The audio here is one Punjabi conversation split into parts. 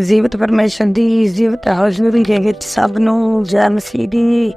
ਜੀਵਤ ਪਰਮੇਸ਼ਰ ਦੀ ਜੀਵਤ ਹਜ਼ੂਰੀ ਦੇ ਵਿੱਚ ਸਭ ਨੂੰ ਜੈ ਮਸੀਹ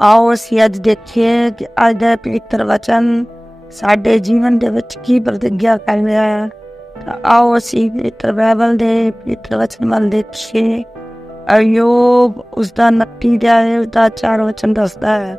ਆਓ ਅਸੀਂ ਅੱਜ ਦੇਖੀਏ ਕਿ ਅੱਜ ਦਾ ਪਵਿੱਤਰ ਵਚਨ ਸਾਡੇ ਜੀਵਨ ਦੇ ਵਿੱਚ ਕੀ ਪ੍ਰਤੀਗਿਆ ਕਰ ਰਿਹਾ ਹੈ। ਆਓ ਅਸੀਂ ਪਵਿੱਤਰ ਬਾਈਬਲ ਦੇ ਪਵਿੱਤਰ ਵਚਨ ਵੱਲ ਦੇਖੀਏ। ਅਯੋਬ ਉਸ ਦਾ ਨੱਤੀ ਦਾ ਹੈ ਉਸ ਦਾ ਚਾਰ ਵਚਨ ਦੱਸਦਾ ਹੈ,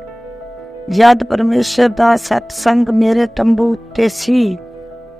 ਜਦ ਪਰਮੇਸ਼ਰ ਦਾ ਸਤ ਸੰਗ ਮੇਰੇ ਤੰਬੂ ਤੇ ਸੀ,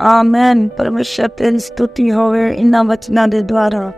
ਆਮੇਨ। ਪਰਮੇਸ਼ਰ ਤੇਰੀ ਸਤੁਤੀ ਹੋਵੇ ਇਨ੍ਹਾਂ ਵਚਨਾਂ ਦੇ ਦੁਆਰਾ।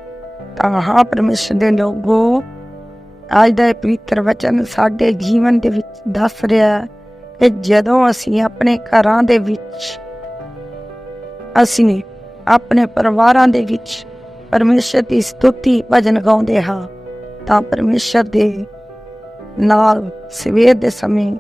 ਤਾਂ ਹਾਂ ਪਰਮੇਸ਼ਰ ਦੇ ਲੋਗੋ ਅੱਜ ਦਾ ਇਹ ਪਵਿੱਤਰ ਵਚਨ ਸਾਡੇ ਜੀਵਨ ਦੇ ਵਿੱਚ ਦੱਸ ਰਿਹਾ ਹੈ ਕਿ ਜਦੋਂ ਅਸੀਂ ਆਪਣੇ ਘਰਾਂ ਦੇ ਵਿੱਚ, ਅਸੀਂ ਆਪਣੇ ਪਰਿਵਾਰਾਂ ਦੇ ਵਿੱਚ ਪਰਮੇਸ਼ਰ ਦੀ ਸਤੁਤੀ ਭਜਨ ਗਾਉਂਦੇ ਹਾਂ, ਤਾਂ ਪਰਮੇਸ਼ਰ ਦੇ ਨਾਲ ਸਵੇਰ ਦੇ ਸਮੇਂ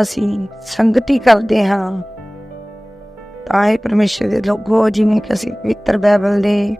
ਅਸੀਂ ਸੰਗਤੀ ਕਰਦੇ ਹਾਂ। ਤਾਂ ਇਹ ਪਰਮੇਸ਼ਰ ਦੇ ਲੋਗੋ ਜਿਵੇਂ ਕਿ ਅਸੀਂ ਪਵਿੱਤਰ ਬਾਈਬਲ ਦੇ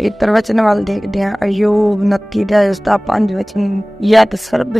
ਪਵਿੱਤਰ ਵਚਨ ਵੱਲ ਦੇਖਦੇ ਹਾਂ। ਅਯੂਬ 29 ਦਾ ਉਸ ਦਾ ਪੰਜ ਵਚਨ, ਯਤ ਸਰਬ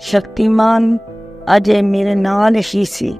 ਸ਼ਕਤੀਮਾਨ, ਅਜੇ ਮੇਰੇ ਨਾਲ ਹੀ ਸੀ।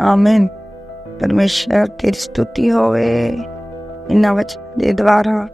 ਆਮੀਨ। ਪਰਮੇਸ਼ਰ ਤੇਰੀ ਸਤੁਤੀ ਹੋਵੇ। ਇਨ੍ਹਾਂ ਵਚਨ ਦੇ ਦੁਆਰਾ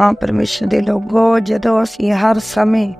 ਹਾਂ, ਪਰਮੇਸ਼ਰ ਦੇ ਲੋਗੋ, ਜਦੋਂ ਅਸੀਂ ਹਰ ਸਮੇਂ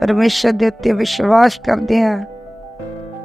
ਪਰਮੇਸ਼ਰ ਦੇ ਉੱਤੇ ਵਿਸ਼ਵਾਸ ਕਰਦੇ ਹਾਂ,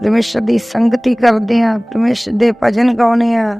ਪਰਮੇਸ਼ਰ ਦੀ ਸੰਗਤੀ ਕਰਦੇ ਹਾਂ, ਪਰਮੇਸ਼ਰ ਦੇ ਭਜਨ ਗਾਉਂਦੇ ਆ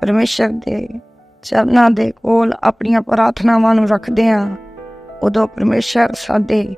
ਪਰਮੇਸ਼ਰ ਦੇ ਚਰਨਾਂ ਦੇ ਕੋਲ ਆਪਣੀਆਂ ਪ੍ਰਾਰਥਨਾਵਾਂ ਨੂੰ ਰੱਖਦੇ ਹਾਂ। ਉਦੋਂ ਪਰਮੇਸ਼ਰ ਸਾਡੇ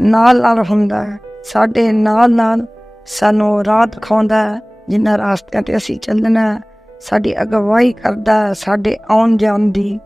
ਨਾਲ ਨਾਲ ਹੁੰਦਾ ਹੈ। ਸਾਡੇ ਨਾਲ ਨਾਲ ਸਾਨੂੰ ਰਾਹ ਦਿਖਾਉਂਦਾ ਹੈ ਜਿਨ੍ਹਾਂ ਰਾਸਤਿਆਂ ਤੇ ਅਸੀਂ ਚੱਲਣਾ ਸਾਡੀ ਅਗਵਾਈ ਕਰਦਾ ਸਾਡੇ ਆਉਣ ਜਾਣ ਦੀ।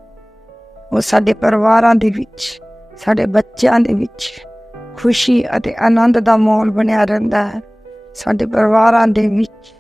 ਉਹ ਸਾਡੇ ਪਰਿਵਾਰਾਂ ਦੇ ਵਿੱਚ, ਸਾਡੇ ਬੱਚਿਆਂ ਦੇ ਵਿੱਚ ਖੁਸ਼ੀ ਅਤੇ ਆਨੰਦ ਦਾ ਮਾਹੌਲ ਬਣਿਆ ਰਹਿੰਦਾ ਹੈ। ਸਾਡੇ ਪਰਿਵਾਰਾਂ ਦੇ ਵਿੱਚ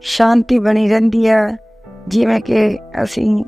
ਸ਼ਾਂਤੀ ਬਣੀ ਰਹਿੰਦੀ ਹੈ। ਜਿਵੇਂ ਕਿ ਅਸੀਂ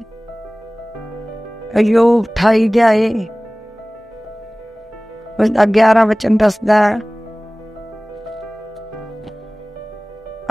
ਅਯੋਬ 28 ਦੇ ਆਏ ਉਸ ਦਾ 11 ਵਚਨ ਦੱਸਦਾ ਹੈ।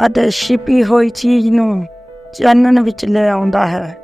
ਅਤੇ ਛਿਪੀ ਹੋਈ ਚੀਜ਼ ਨੂੰ ਚਾਨਣ ਵਿੱਚ ਲੈ ਆਉਂਦਾ ਹੈ।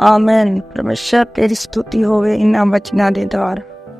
ਆਮੇਨ। ਪਰਮੇਸ਼ਰ ਤੇਰੀ ਸਤੁਤੀ ਹੋਵੇ ਇਨ੍ਹਾਂ ਵਚਨਾਂ ਦੇ ਦੁਆਰਾ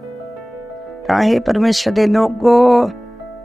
ਤਾਂ ਇਹ ਪਰਮੇਸ਼ਰ ਦੇ ਲੋਗੋ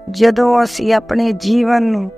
ਜਦੋਂ ਅਸੀਂ ਆਪਣੇ ਜੀਵਨ ਨੂੰ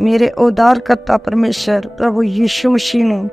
ਮੇਰੇ ਉਦਾਰਕਰਤਾ ਪਰਮੇਸ਼ਰ ਪ੍ਰਭੂ ਯਿਸੂ ਮਸੀਹ ਨੂੰ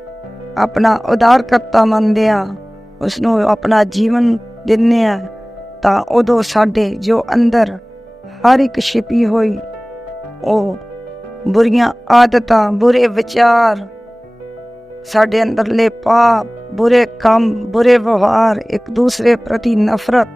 ਆਪਣਾ ਉਦਾਰਕਰਤਾ ਮੰਨਦੇ ਆ ਉਸ ਨੂੰ ਆਪਣਾ ਜੀਵਨ ਦਿੰਨੇ ਆ ਤਾਂ ਉਦੋਂ ਸਾਡੇ ਜੋ ਅੰਦਰ ਹਰ ਇੱਕ ਛਿਪੀ ਹੋਈ, ਉਹ ਬੁਰੀਆਂ ਆਦਤਾਂ, ਬੁਰੇ ਵਿਚਾਰ, ਸਾਡੇ ਅੰਦਰਲੇ ਪਾਪ, ਬੁਰੇ ਕੰਮ, ਬੁਰੇ ਵਿਵਹਾਰ, ਇੱਕ ਦੂਸਰੇ ਪ੍ਰਤੀ ਨਫ਼ਰਤ,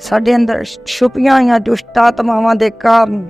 ਸਾਡੇ ਅੰਦਰ ਛੁਪੀਆਂ ਹੋਈਆਂ ਦੁਸ਼ਟ ਆਤਮਾਵਾਂ ਦੇ ਕਾਰਨ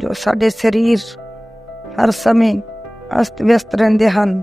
ਜੋ ਸਾਡੇ ਸਰੀਰ ਹਰ ਸਮੇਂ ਅਸਤ ਵਿਅਸਤ ਰਹਿੰਦੇ ਹਨ,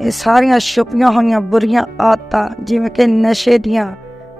ਇਹ ਸਾਰੀਆਂ ਛੁਪੀਆਂ ਹੋਈਆਂ ਬੁਰੀਆਂ ਆਦਤਾਂ, ਜਿਵੇਂ ਕਿ ਨਸ਼ੇ ਦੀਆਂ,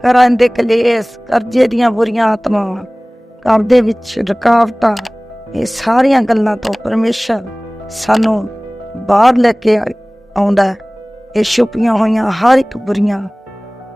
ਘਰਾਂ ਦੇ ਕਲੇਸ਼, ਕਰਜ਼ੇ ਦੀਆਂ ਬੁਰੀਆਂ ਆਤਮਾਵਾਂ ਘਰ ਦੇ ਵਿੱਚ ਰੁਕਾਵਟਾਂ, ਇਹ ਸਾਰੀਆਂ ਗੱਲਾਂ ਤੋਂ ਪਰਮੇਸ਼ਰ ਸਾਨੂੰ ਬਾਹਰ ਲੈ ਕੇ ਆਉਂਦਾ ਹੈ। ਇਹ ਛੁਪੀਆਂ ਹੋਈਆਂ ਹਰ ਇੱਕ ਬੁਰੀਆਂ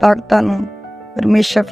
ਤਾਕਤਾਂ ਨੂੰ ਪਰਮੇਸ਼ਰ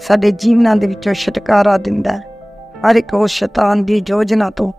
ਸਾਡੇ ਜੀਵਨਾਂ ਦੇ ਵਿੱਚੋਂ ਛੁਟਕਾਰਾ ਦਿੰਦਾ ਹੈ। ਹਰ ਇੱਕ ਉਹ ਸ਼ੈਤਾਨ ਦੀ ਯੋਜਨਾ ਤੋਂ,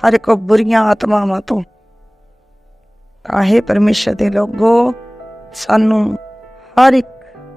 ਹਰ ਇੱਕ ਉਹ ਬੁਰੀਆਂ ਆਤਮਾਵਾਂ ਤੋਂ। ਆਹੇ ਪਰਮੇਸ਼ਰ ਦੇ ਲੋਗੋ, ਸਾਨੂੰ ਹਰ ਇੱਕ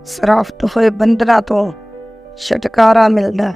ਸਰਾਫਤ ਹੋਏ ਬੰਧਨਾਂ ਤੋਂ ਛੁਟਕਾਰਾ ਮਿਲਦਾ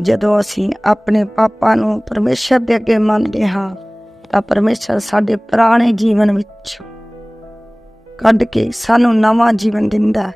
ਜਦੋਂ ਅਸੀਂ ਆਪਣੇ ਪਾਪਾਂ ਨੂੰ ਪਰਮੇਸ਼ਰ ਦੇ ਅੱਗੇ ਮੰਨਦੇ ਹਾਂ, ਤਾਂ ਪਰਮੇਸ਼ਰ ਸਾਡੇ ਪੁਰਾਣੇ ਜੀਵਨ ਵਿੱਚ ਕੱਢ ਕੇ ਸਾਨੂੰ ਨਵਾਂ ਜੀਵਨ ਦਿੰਦਾ ਹੈ।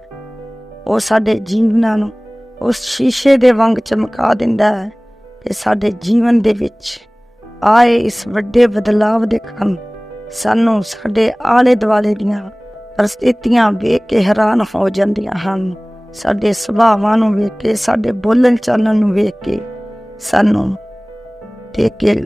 ਉਹ ਸਾਡੇ ਜੀਵਨਾਂ ਨੂੰ ਉਸ ਸ਼ੀਸ਼ੇ ਦੇ ਵਾਂਗ ਚਮਕਾ ਦਿੰਦਾ ਹੈ। ਕਿ ਸਾਡੇ ਜੀਵਨ ਦੇ ਵਿੱਚ ਆਏ ਇਸ ਵੱਡੇ ਬਦਲਾਵ ਦੇ ਕਾਰਨ ਸਾਨੂੰ ਸਾਡੇ ਆਲੇ ਦੁਆਲੇ ਦੀਆਂ ਪ੍ਰਸਥਿਤੀਆਂ ਵੇਖ ਕੇ ਹੈਰਾਨ ਹੋ ਜਾਂਦੀਆਂ ਹਨ। ਸਾਡੇ ਸੁਭਾਵਾਂ ਨੂੰ ਵੇਖ ਕੇ, ਸਾਡੇ ਬੋਲਣ ਚਾਲਣ ਨੂੰ ਵੇਖ ਕੇ ਸਾਨੂੰ ਦੇਖ ਕੇ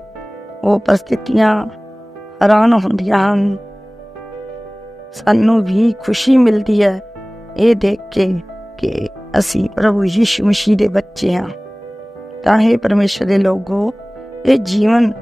ਉਹ ਪ੍ਰਸਥਿਤੀਆਂ ਹੈਰਾਨ ਹੁੰਦੀਆਂ ਹਨ। ਸਾਨੂੰ ਵੀ ਖੁਸ਼ੀ ਮਿਲਦੀ ਹੈ ਇਹ ਦੇਖ ਕੇ ਕਿ ਅਸੀਂ ਪ੍ਰਭੂ ਯਿਸੂ ਮਸੀਹ ਦੇ ਬੱਚੇ ਹਾਂ। ਤਾਂ ਇਹ ਪਰਮੇਸ਼ਰ ਦੇ ਲੋਗੋ, ਇਹ ਜੀਵਨ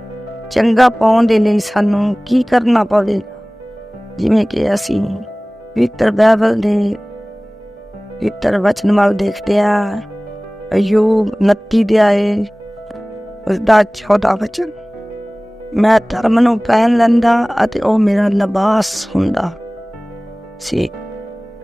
ਚੰਗਾ ਪਾਉਣ ਦੇ ਲਈ ਸਾਨੂੰ ਕੀ ਕਰਨਾ ਪਵੇ ਜਿਵੇਂ ਕਿ ਅਸੀਂ ਪਵਿੱਤਰ ਬਾਈਬਲ ਦੇ ਪਵਿੱਤਰ ਵਚਨ ਵੱਲ ਦੇਖਦੇ ਆ ਅਯੂਬ 29 ਦੇ ਆਏ ਉਸ ਦਾ 14 ਵਚਨ, ਮੈਂ ਧਰਮ ਨੂੰ ਪਹਿਨ ਲੈਂਦਾ ਅਤੇ ਉਹ ਮੇਰਾ ਲਿਬਾਸ ਹੁੰਦਾ। ਸੀ।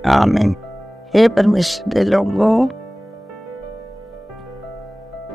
ਆਮੀਨ। हे ਪਰਮੇਸ਼ਰ ਦੇ ਲੋਗੋ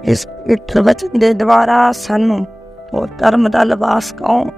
ਇਸ ਪਵਿੱਤਰ ਵਚਨ ਦੇ ਦੁਆਰਾ ਸਾਨੂੰ ਉਹ ਧਰਮ ਦਾ ਲਿਬਾਸ ਕੌਣ?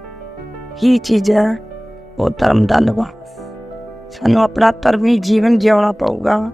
ਕੀ ਚੀਜ਼ ਹੈ? ਉਹ ਧਰਮ ਦਾ ਲਿਬਾਸ। ਸਾਨੂੰ ਆਪਣਾ ਧਰਮੀ ਜੀਵਨ ਜਿਉਣਾ ਪਊਗਾ।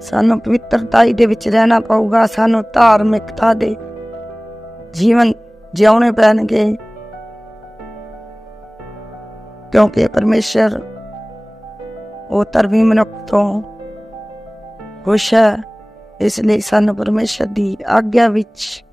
ਸਾਨੂੰ ਪਵਿੱਤਰਤਾਈ ਦੇ ਵਿੱਚ ਰਹਿਣਾ ਪਊਗਾ। ਸਾਨੂੰ ਧਾਰਮਿਕਤਾ ਦੇ ਜੀਵਨ ਜਿਉਣੇ ਪੈਣਗੇ। ਕਿਉਂਕਿ ਪਰਮੇਸ਼ਰ ਉਹ ਧਰਮੀ ਮਨੁੱਖ ਤੋਂ ਖੁਸ਼ ਹੈ। ਇਸ ਲਈ ਸਾਨੂੰ ਪਰਮੇਸ਼ਰ ਦੀ ਆਗਿਆ ਵਿੱਚ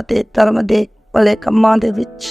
ਅਤੇ ਧਰਮ ਦੇ ਭਲੇ ਕੰਮਾਂ ਦੇ ਵਿੱਚ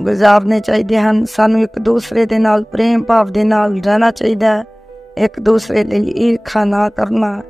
ਗੁਜ਼ਾਰਨੇ ਚਾਹੀਦੇ ਹਨ। ਸਾਨੂੰ ਇੱਕ ਦੂਸਰੇ ਦੇ ਨਾਲ ਪ੍ਰੇਮ ਭਾਵ ਦੇ ਨਾਲ ਰਹਿਣਾ ਚਾਹੀਦਾ ਹੈ। ਇੱਕ ਦੂਸਰੇ ਲਈ ਈਰਖਾ ਨਾ ਕਰਨਾ।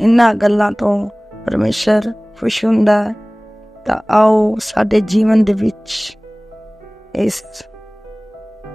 ਇਨ੍ਹਾਂ ਗੱਲਾਂ ਤੋਂ ਪਰਮੇਸ਼ਰ ਖੁਸ਼ ਹੁੰਦਾ ਤਾਂ ਆਓ ਸਾਡੇ ਜੀਵਨ ਦੇ ਵਿੱਚ, ਇਸ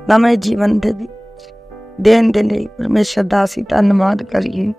ਨਵੇਂ ਜੀਵਨ ਦੇ ਵਿੱਚ ਦੇਣ ਦੇ ਲਈ ਪਰਮੇਸ਼ਰ ਦਾ ਅਸੀਂ ਧੰਨਵਾਦ ਕਰੀਏ।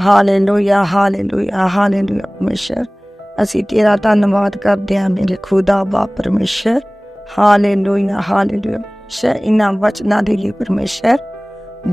ਹਾਲੇਲੂਇਆ ਹਾਲੇਲੂਇਆ ਹਾਲੇਲੂਇਆ ਪਰਮੇਸ਼ਰ ਅਸੀਂ ਤੇਰਾ ਧੰਨਵਾਦ ਕਰਦੇ ਹਾਂ ਮੇਰੇ ਖੁਦਾ ਬਾਪ ਪਰਮੇਸ਼ਰ। ਹਾਲੇਲੂਇਆ ਹਾਲੇਲੂਇਆ ਪਰਮੇਸ਼ਰ ਇਨਾਂ ਵਚਨਾਂ ਦੇ ਲਈ ਪਰਮੇਸ਼ਰ।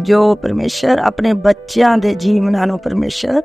ਜੋ ਪਰਮੇਸ਼ਰ ਆਪਣੇ ਬੱਚਿਆਂ ਦੇ ਜੀਵਨਾਂ ਨੂੰ ਪਰਮੇਸ਼ਰ,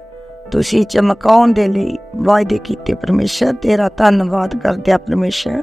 ਤੁਸੀਂ ਚਮਕਾਉਣ ਦੇ ਲਈ ਵਾਅਦੇ ਕੀਤੇ ਪਰਮੇਸ਼ਰ। ਤੇਰਾ ਧੰਨਵਾਦ ਕਰਦੇ ਆ ਪਰਮੇਸ਼ਰ।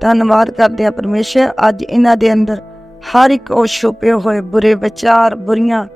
ਧੰਨਵਾਦ ਕਰਦੇ ਆ ਪਰਮੇਸ਼ਰ। ਅੱਜ ਇਹਨਾਂ ਦੇ ਅੰਦਰ ਹਰ ਇੱਕ ਉਹ ਛੁਪੇ ਹੋਏ ਬੁਰੇ ਵਿਚਾਰ, ਬੁਰੀਆਂ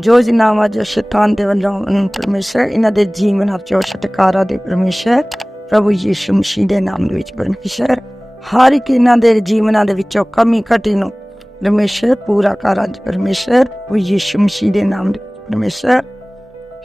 ਯੋਜਨਾਵਾਂ ਜੋ ਸ਼ੈਤਾਨ ਦੇ ਵੱਲੋਂ ਉਹਨਾਂ ਇਹਨਾਂ ਦੇ ਜੀਵਨਾਂ ਚੋਂ ਛਟਕਾਰਾ ਦੇ ਪਰਮੇਸ਼ਰ, ਪ੍ਰਭੂ ਯੀਸ਼ੂ ਮਸੀਹ ਦੇ ਨਾਮ ਦੇ ਵਿੱਚ ਪਰਮੇਸ਼ਰ। ਹਰ ਇੱਕ ਇਹਨਾਂ ਦੇ ਜੀਵਨਾਂ ਦੇ ਵਿੱਚੋਂ ਕਮੀ ਘਟੀ ਨੂੰ ਪਰਮੇਸ਼ਰ, ਪੂਰਾ ਕਰ ਅੱਜ ਪਰਮੇਸ਼ਰ ਉਹ ਯੀਸ਼ੂ ਮਸੀਹ ਦੇ ਨਾਮ ਦੇ ਪਰਮੇਸ਼ਰ।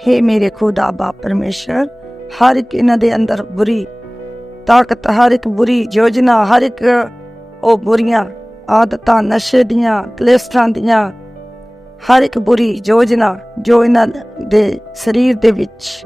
हे ਮੇਰੇ ਖੁਦਾ ਬਾਪ ਪਰਮੇਸ਼ਰ, ਹਰ ਇੱਕ ਇਹਨਾਂ ਦੇ ਅੰਦਰ ਬੁਰੀ ਤਾਕਤ, ਹਰ ਇੱਕ ਬੁਰੀ ਯੋਜਨਾ, ਹਰ ਇੱਕ ਉਹ ਬੁਰੀਆਂ ਆਦਤਾਂ, ਨਸ਼ੇ ਦੀਆਂ, ਕਲੇਸ਼ਾਂ ਦੀਆਂ ਹਰ ਇੱਕ ਬੁਰੀ ਯੋਜਨਾ ਜੋ ਇਹਨਾਂ ਦੇ ਸਰੀਰ ਦੇ ਵਿੱਚ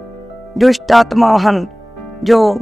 ਦੁਸ਼ਟ ਆਤਮਾ ਹਨ, ਜੋ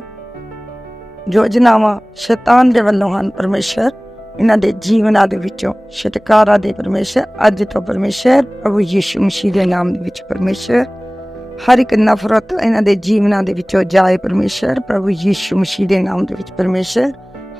ਯੋਜਨਾਵਾਂ ਸ਼ੈਤਾਨ ਦੇ ਵੱਲੋਂ ਹਨ, ਪਰਮੇਸ਼ਰ, ਇਹਨਾਂ ਦੇ ਜੀਵਨਾਂ ਦੇ ਵਿੱਚੋਂ ਛਟਕਾਰਾ ਦੇ ਪਰਮੇਸ਼ਰ, ਅੱਜ ਤੋਂ ਪਰਮੇਸ਼ਰ, ਪ੍ਰਭੂ ਯਿਸੂ ਮਸੀਹ ਦੇ ਨਾਮ ਦੇ ਵਿੱਚ ਪਰਮੇਸ਼ਰ, ਹਰ ਇੱਕ ਨਫ਼ਰਤ ਇਹਨਾਂ ਦੇ ਜੀਵਨਾਂ ਦੇ ਵਿੱਚੋਂ ਜਾਏ ਪਰਮੇਸ਼ਰ, ਪ੍ਰਭੂ ਯੀਸ਼ੂ ਮਸੀਹ ਦੇ ਨਾਮ ਦੇ ਵਿੱਚ ਪਰਮੇਸ਼ਰ,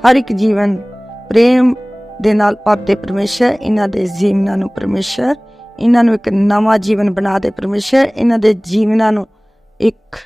ਹਰ ਇੱਕ ਜੀਵਨ ਪ੍ਰੇਮ ਦੇ ਨਾਲ ਭਰਦੇ ਪਰਮੇਸ਼ਰ, ਇਹਨਾਂ ਦੇ ਜੀਵਨਾਂ ਨੂੰ ਪਰਮੇਸ਼ਰ ਇਹਨਾਂ ਨੂੰ ਇੱਕ ਨਵਾਂ ਜੀਵਨ ਬਣਾ ਦੇ ਪਰਮੇਸ਼ਰ। ਇਹਨਾਂ ਦੇ ਜੀਵਨਾਂ ਨੂੰ ਇੱਕ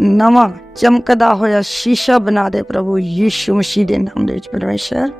ਨਵਾਂ ਚਮਕਦਾ ਹੋਇਆ ਸ਼ੀਸ਼ਾ ਬਣਾ ਦੇ ਪ੍ਰਭੂ ਯੀਸ਼ੂ ਮਸੀਹ ਦੇ ਨਾਮ ਦੇ ਵਿੱਚ ਪਰਮੇਸ਼ਰ।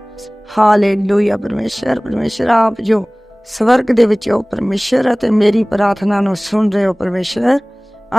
ਹਾਲੇਲੂਇਆ ਪਰਮੇਸ਼ਰ। ਪਰਮੇਸ਼ਰ, ਆਪ ਜੋ ਸਵਰਗ ਦੇ ਵਿੱਚ ਹੋ ਪਰਮੇਸ਼ਰ ਅਤੇ ਮੇਰੀ ਪ੍ਰਾਰਥਨਾ ਨੂੰ ਸੁਣ ਰਹੇ ਹੋ ਪਰਮੇਸ਼ਰ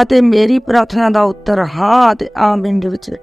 ਅਤੇ ਮੇਰੀ ਪ੍ਰਾਰਥਨਾ ਦਾ ਉੱਤਰ ਹਾਂ ਅਤੇ ਆਮੀਨ ਦੇ ਵਿੱਚ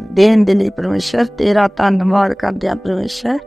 ਦੇਣ ਦੇ ਲਈ ਪਰਮੇਸ਼ਰ, ਤੇਰਾ ਧੰਨਵਾਦ ਕਰਦੇ ਆ ਪਰਮੇਸ਼ਰ।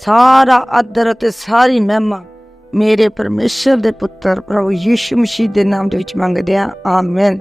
ਸਾਰਾ ਆਦਰ ਅਤੇ ਸਾਰੀ ਮਹਿਮਾ ਮੇਰੇ ਪਰਮੇਸ਼ਰ ਦੇ ਪੁੱਤਰ ਪ੍ਰਭੂ ਯੀਸ਼ੂ ਮਸੀਹ ਦੇ ਨਾਮ ਦੇ ਵਿੱਚ ਮੰਗਦੇ ਆ ਆਮੀਨ।